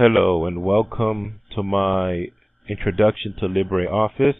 Hello and welcome to my introduction to LibreOffice.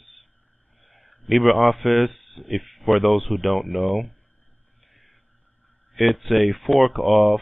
LibreOffice, if for those who don't know, it's a fork of,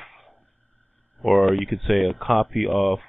or you could say a copy of,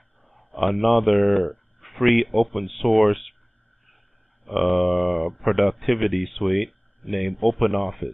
another free open source uh, productivity suite named OpenOffice.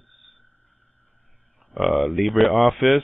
Uh, LibreOffice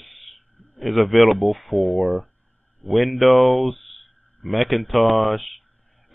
is available for Windows, Macintosh,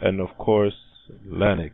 and of course Linux.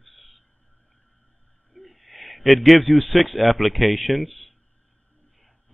It gives you six applications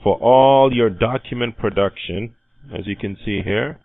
for all your document production. As you can see here,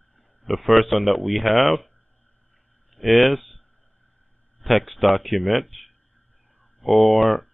the first one that we have is text document or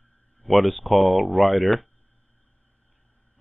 what is called writer.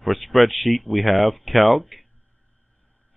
For spreadsheet, we have calc.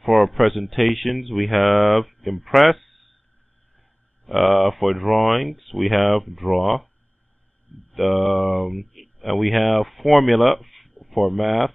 For presentations, we have Impress. Uh, for drawings, we have Draw. Um, and we have Formula for math.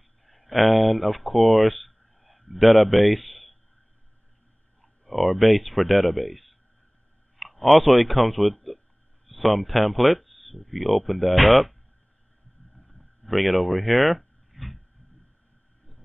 And of course, Database or Base for database. Also, it comes with some templates. If you open that up, bring it over here.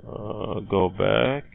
Uh, go back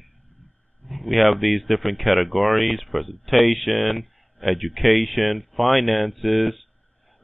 we have these different categories presentation, education, finances,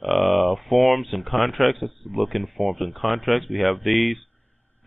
uh, forms and contracts. Let's look in forms and contracts. We have these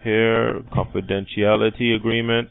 here confidentiality agreement.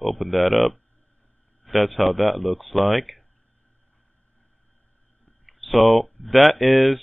Open that up. That's how that looks like. So that is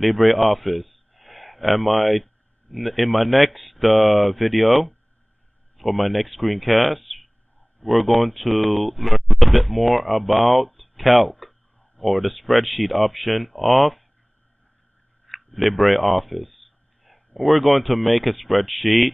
LibreOffice. And my in my next uh, video, for my next screencast, we're going to learn a little bit more about Calc or the spreadsheet option of LibreOffice. We're going to make a spreadsheet,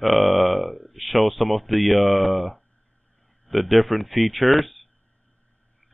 uh, show some of the uh, the different features,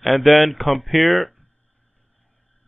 and then compare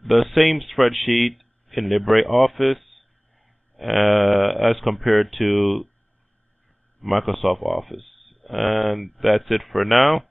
the same spreadsheet in LibreOffice uh, as compared to Microsoft Office. And that's it for now.